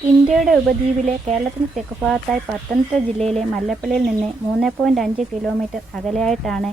ഇന്ത്യയുടെ ഉപദ്വീപിലെ കേരളത്തിന് തെക്കുഭാഗത്തായി പത്തനംതിട്ട ജില്ലയിലെ മല്ലപ്പള്ളിയിൽ നിന്ന് മൂന്ന് പോയിന്റ് അഞ്ച് കിലോമീറ്റർ അകലെയായിട്ടാണ്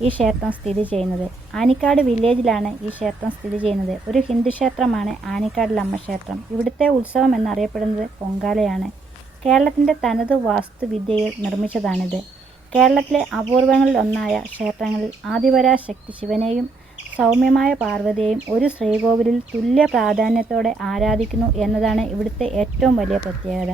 ഈ ക്ഷേത്രം സ്ഥിതി ചെയ്യുന്നത്. ആനിക്കാട് വില്ലേജിലാണ് ഈ ക്ഷേത്രം സ്ഥിതി ചെയ്യുന്നത്. ഒരു ഹിന്ദു ക്ഷേത്രമാണ് ആനിക്കാടിലമ്മ ക്ഷേത്രം. ഇവിടുത്തെ ഉത്സവം എന്നറിയപ്പെടുന്നത് പൊങ്കാലയാണ്. കേരളത്തിന്റെ തനത് വാസ്തുവിദ്യയിൽ നിർമ്മിച്ചതാണിത്. കേരളത്തിലെ അപൂർവങ്ങളിലൊന്നായ ക്ഷേത്രങ്ങളിൽ ആദിപരാശക്തി ശിവനെയും സൗമ്യമായ പാർവതിയെയും ഒരു ശ്രീകോവിലിൽ തുല്യ പ്രാധാന്യത്തോടെ ആരാധിക്കുന്നു എന്നതാണ് ഇവിടുത്തെ ഏറ്റവും വലിയ പ്രത്യേകത.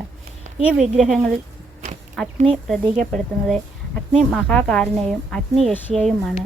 ഈ വിഗ്രഹങ്ങളിൽ അഗ്നി പ്രതീകപ്പെടുത്തുന്നത് അഗ്നി മഹാകാലനെയും അഗ്നി യക്ഷിയെയുമാണ്.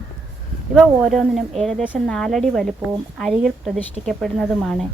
ഇവ ഓരോന്നിനും ഏകദേശം നാലടി വലുപ്പവും അരികിൽ പ്രതിഷ്ഠിക്കപ്പെടുന്നതുമാണ്.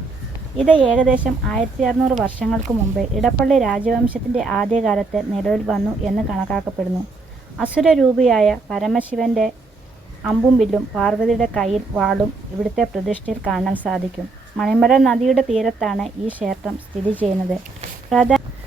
ഇത് ഏകദേശം ആയിരത്തി അറുന്നൂറ് വർഷങ്ങൾക്ക് മുമ്പ് ഇടപ്പള്ളി രാജവംശത്തിന്റെ ആദ്യകാലത്ത് നിലവിൽ വന്നു എന്ന് കണക്കാക്കപ്പെടുന്നു. അസുരരൂപിയായ പരമശിവന്റെ അമ്പും വില്ലും പാർവതിയുടെ കയ്യിൽ വാളും ഇവിടുത്തെ പ്രതിഷ്ഠയിൽ കാണാൻ സാധിക്കും. മണിമല നദിയുടെ തീരത്താണ് ഈ ക്ഷേത്രം സ്ഥിതി ചെയ്യുന്നത്.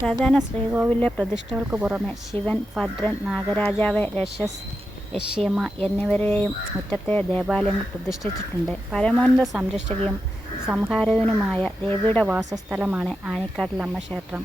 പ്രധാന ശ്രീകോവിലെ പ്രതിഷ്ഠകൾക്ക് പുറമെ ശിവൻ, ഭദ്രൻ, നാഗരാജാവ്, രക്ഷസ്, യക്ഷിയമ്മ എന്നിവരെയും മുറ്റത്തെ ദേവാലയങ്ങൾ പ്രതിഷ്ഠിച്ചിട്ടുണ്ട്. പരമോന്നത സംരക്ഷകയും സംഹാരകനുമായ ദേവിയുടെ വാസസ്ഥലമാണ് ആനിക്കാട്ടിലമ്മ ക്ഷേത്രം.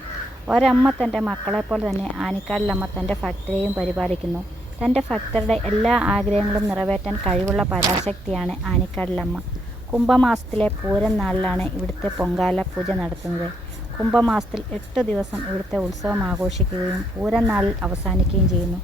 ഒരമ്മ തന്റെ മക്കളെപ്പോലെ തന്നെ ആനിക്കാട്ടിലമ്മ തന്റെ ഭക്തരെയും പരിപാലിക്കുന്നു. തന്റെ ഭക്തരുടെ എല്ലാ ആഗ്രഹങ്ങളും നിറവേറ്റാൻ കഴിവുള്ള പരാശക്തിയാണ് ആനിക്കടലമ്മ കുംഭമാസത്തിലെ പൂരം നാളിലാണ് ഇവിടുത്തെ പൊങ്കാല പൂജ നടത്തുന്നത്. കുംഭമാസത്തിൽ എട്ട് ദിവസം ഇവിടുത്തെ ഉത്സവം ആഘോഷിക്കുകയും പൂരം നാളിൽ അവസാനിക്കുകയും ചെയ്യുന്നു.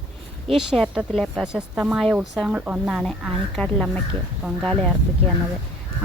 ഈ ക്ഷേത്രത്തിലെ പ്രശസ്തമായ ഉത്സവങ്ങൾ ഒന്നാണ് ആനിക്കാട്ടിലമ്മയ്ക്ക് പൊങ്കാലയർപ്പിക്കുക എന്നത്.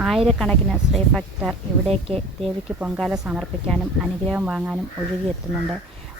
ആയിരക്കണക്കിന് ശ്രീഭക്തർ ഇവിടേക്ക് ദേവിക്ക് പൊങ്കാല സമർപ്പിക്കാനും അനുഗ്രഹം വാങ്ങാനും ഒഴുകിയെത്തുന്നുണ്ട്.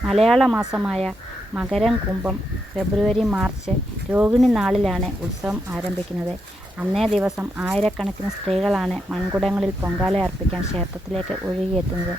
മലയാള മാസമായ മകരം കുംഭം ഫെബ്രുവരി മാർച്ച് രോഹിണി നാളിലാണ് ഉത്സവം ആരംഭിക്കുന്നത്. അന്നേ ദിവസം ആയിരക്കണക്കിന് സ്ത്രീകളാണ് മൺകുടങ്ങളിൽ പൊങ്കാല അർപ്പിക്കാൻ ക്ഷേത്രത്തിലേക്ക് ഒഴുകിയെത്തുന്നത്.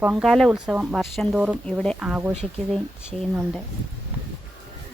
പൊങ്കാല ഉത്സവം വർഷം തോറും ഇവിടെ ആഘോഷിക്കുകയും ചെയ്യുന്നുണ്ട്.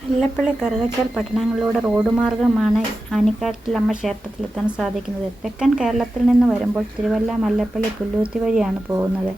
മല്ലപ്പള്ളി, കറുകച്ചാൽ പട്ടണങ്ങളിലൂടെ റോഡ് മാർഗമാണ് ആനിക്കാട്ടിലമ്മ ക്ഷേത്രത്തിലെത്താൻ സാധിക്കുന്നത്. തെക്കൻ കേരളത്തിൽ നിന്ന് വരുമ്പോൾ തിരുവല്ല, മല്ലപ്പള്ളി, പുല്ലൂത്തി വഴിയാണ് പോകുന്നത്.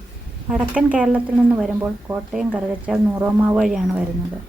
വടക്കൻ കേരളത്തിൽ നിന്ന് വരുമ്പോൾ കോട്ടയം, കറുകച്ചാൽ, നൂറോമാവ് വഴിയാണ് വരുന്നത്.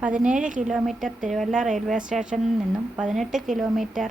പതിനേഴ് കിലോമീറ്റർ തിരുവല്ല റെയിൽവേ സ്റ്റേഷനിൽ നിന്നും പതിനെട്ട് കിലോമീറ്റർ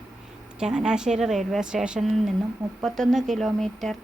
ചങ്ങനാശ്ശേരി റെയിൽവേ സ്റ്റേഷനിൽ നിന്നും മുപ്പത്തൊന്ന് കിലോമീറ്റർ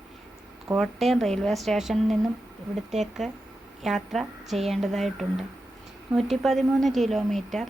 കോട്ടയം റെയിൽവേ സ്റ്റേഷനിൽ നിന്നും ഇവിടത്തേക്ക് യാത്ര ചെയ്യേണ്ടതായിട്ടുണ്ട്. നൂറ്റി പതിമൂന്ന് കിലോമീറ്റർ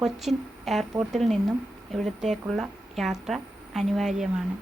കൊച്ചിൻ എയർപോർട്ടിൽ നിന്നും ഇവിടത്തേക്കുള്ള യാത്ര അനിവാര്യമാണ്.